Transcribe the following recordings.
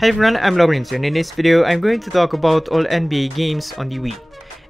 Hi everyone, I'm Laurentiu and in this video I'm going to talk about all NBA games on the Wii.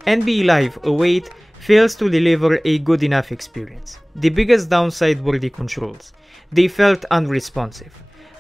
NBA Live 08 fails to deliver a good enough experience. The biggest downside were the controls. They felt unresponsive.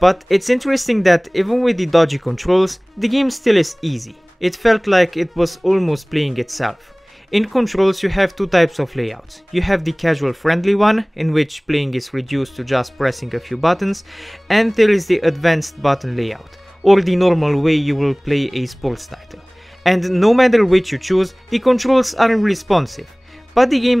But it's interesting that even with the dodgy controls, the game still is easy. It felt like it was almost playing itself. In controls you have two types of layouts. You have the casual friendly one, in which playing is reduced to just pressing a few buttons, and there is the advanced button layout, or the normal way you will play a sports title. And no matter which you choose, the controls aren't responsive, but the game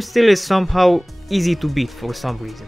still is somehow easy to beat for some reason.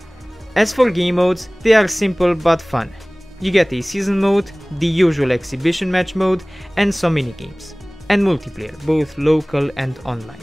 As for game modes, they are simple but fun. You get a season mode, the usual exhibition match mode, and some minigames. And multiplayer, both local and online.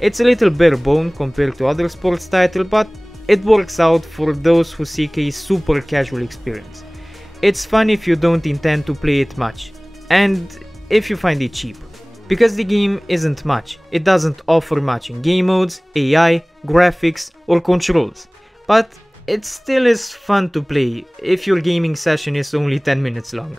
It's a little bare bone compared to other sports titles, but it works out for those who seek a super casual experience. It's fun if you don't intend to play it much, and if you find it cheap. Because the game isn't much, it doesn't offer much in game modes, AI, graphics or controls, but it still is fun to play if your gaming session is only 10 minutes long.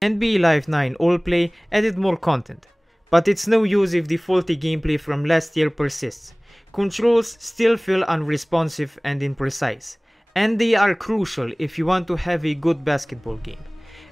NBA Live 9 All Play added more content, but it's no use if the faulty gameplay from last year persists. Controls still feel unresponsive and imprecise, and they are crucial if you want to have a good basketball game.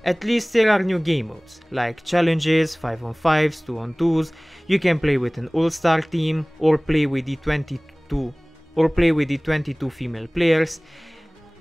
At least there are new game modes, like challenges, 5 on 5s, 2 on 2s, you can play with an all-star team, or play with the 22 or play with the 22 female players,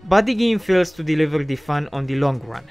but the game fails to deliver the fun on the long run.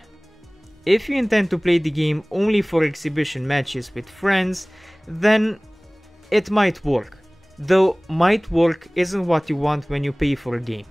If you intend to play the game only for exhibition matches with friends, then it might work, though might work isn't what you want when you pay for a game.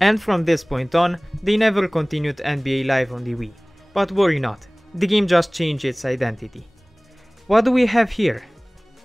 And from this point on, they never continued NBA Live on the Wii. But worry not, the game just changed its identity. What do we have here?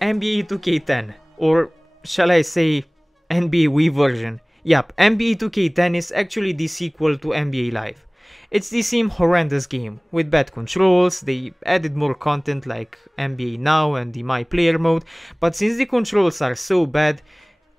NBA 2K10, or shall I say NBA Wii version. Yup, NBA 2K10 is actually the sequel to NBA Live. It's the same horrendous game, with bad controls, they added more content like NBA Now and the My Player mode, but since the controls are so bad,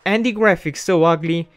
and the graphics so ugly,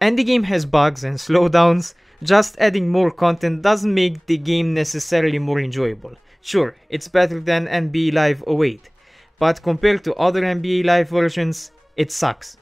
and the game has bugs and slowdowns, just adding more content doesn't make the game necessarily more enjoyable. Sure, it's better than NBA Live 08, but compared to other NBA Live versions, it sucks.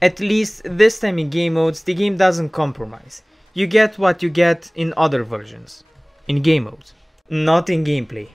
At least this time in game modes, the game doesn't compromise. You get what you get in other versions. In game modes. Not in gameplay.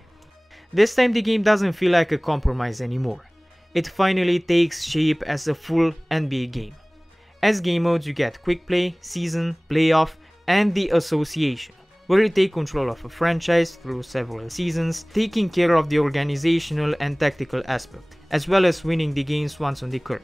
This time the game doesn't feel like a compromise anymore. It finally takes shape as a full NBA game. As game modes you get quick play, season, playoff, and the association, where you take control of a franchise through several seasons, taking care of the organizational and tactical aspect, as well as winning the games once on the court.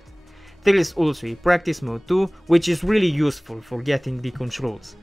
There is also a practice mode too, which is really useful for getting the controls.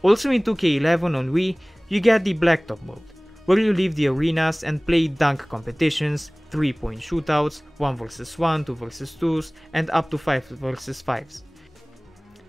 Also in 2K11 on Wii, you get the blacktop mode, where you leave the arenas and play dunk competitions, 3 point shootouts, 1 vs 1, 2 vs 2s, and up to 5 vs 5s.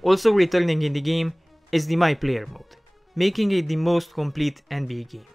Also returning in the game is the My Player mode, making it the most complete NBA game.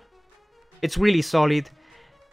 It's really solid,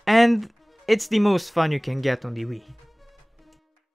and it's the most fun you can get on the Wii.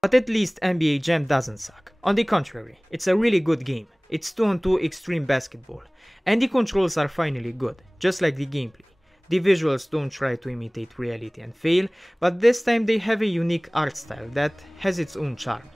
But at least NBA Jam doesn't suck. On the contrary, it's a really good game. It's 2 on 2 extreme basketball. And the controls are finally good, just like the gameplay. The visuals don't try to imitate reality and fail, but this time they have a unique art style that has its own charm.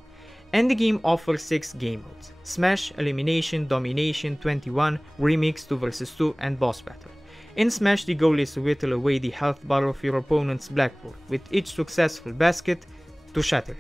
And the game offers 6 game modes. Smash, Elimination, Domination, 21, Remix, 2 vs 2 and Boss Battle. In Smash the goal is to whittle away the health bar of your opponent's blackboard with each successful basket to shatter it.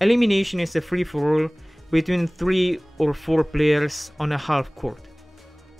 Elimination is a free-for-all between 3 or 4 players on a half court,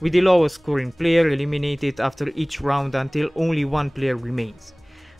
with the lowest scoring player eliminated after each round until only one player remains.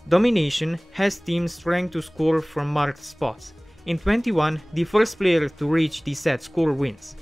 Domination has teams trying to score from marked spots. In 21, the first player to reach the set score wins.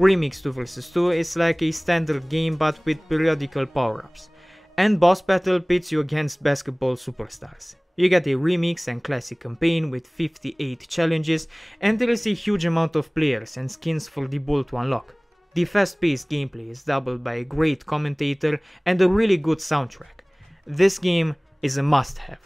Remix 2 vs 2 is like a standard game but with periodical power-ups. And Boss Battle pits you against basketball superstars. You get a remix and classic campaign with 58 challenges and there is a huge amount of players and skins for the ball to unlock. The fast-paced gameplay is doubled by a great commentator and a really good soundtrack. This game is a must-have.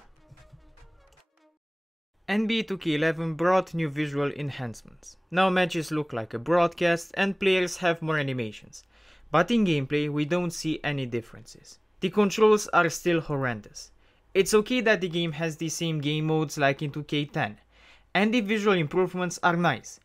NBA 2K11 brought new visual enhancements. Now matches look like a broadcast and players have more animations. But in gameplay we don't see any differences. The controls are still horrendous. It's okay that the game has the same game modes like in 2K10, and the visual improvements are nice,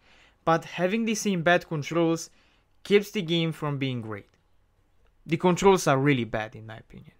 but having the same bad controls keeps the game from being great. The controls are really bad in my opinion.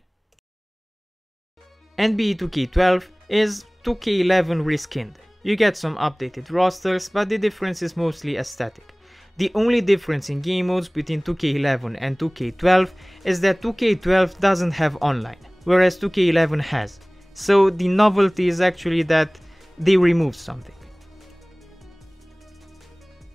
NBA 2K12 is 2K11 reskinned. You get some updated rosters, but the difference is mostly aesthetic. The only difference in game modes between 2K11 and 2K12 is that 2K12 doesn't have online, whereas 2K11 has. So the novelty is actually that they removed something.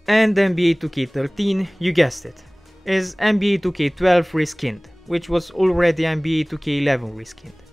And NBA 2K13, you guessed it, is NBA 2K12 reskinned, which was already NBA 2K11 reskinned.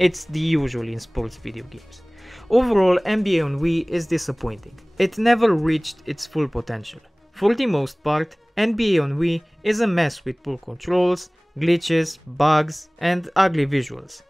It's the usual in sports video games. Overall, NBA on Wii is disappointing. It never reached its full potential. For the most part, NBA on Wii is a mess with poor controls, glitches, bugs, and ugly visuals.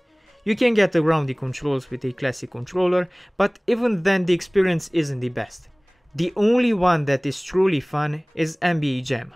You can get around the controls with a classic controller, but even then the experience isn't the best. The only one that is truly fun is NBA Jam.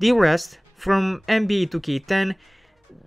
The rest, from NBA 2K10,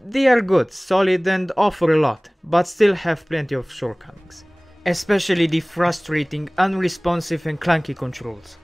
they are good, solid and offer a lot, but still have plenty of shortcomings. Especially the frustrating, unresponsive and clunky controls.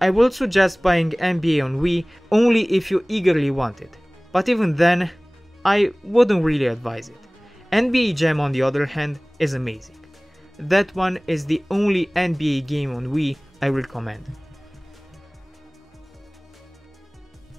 I would suggest buying NBA on Wii only if you eagerly want it, but even then, I wouldn't really advise it. NBA Jam on the other hand is amazing. That one is the only NBA game on Wii I recommend.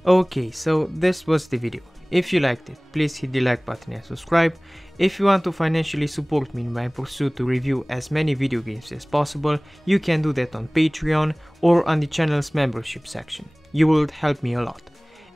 Okay, so this was the video. If you liked it, please hit the like button and subscribe. If you want to financially support me in my pursuit to review as many video games as possible, you can do that on Patreon or on the channel's membership section. You would help me a lot.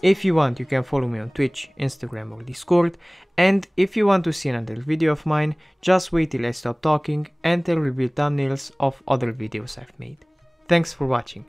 If you want, you can follow me on Twitch, Instagram or Discord, and if you want to see another video of mine, just wait till I stop talking and I'll reveal thumbnails of other videos I've made. Thanks for watching.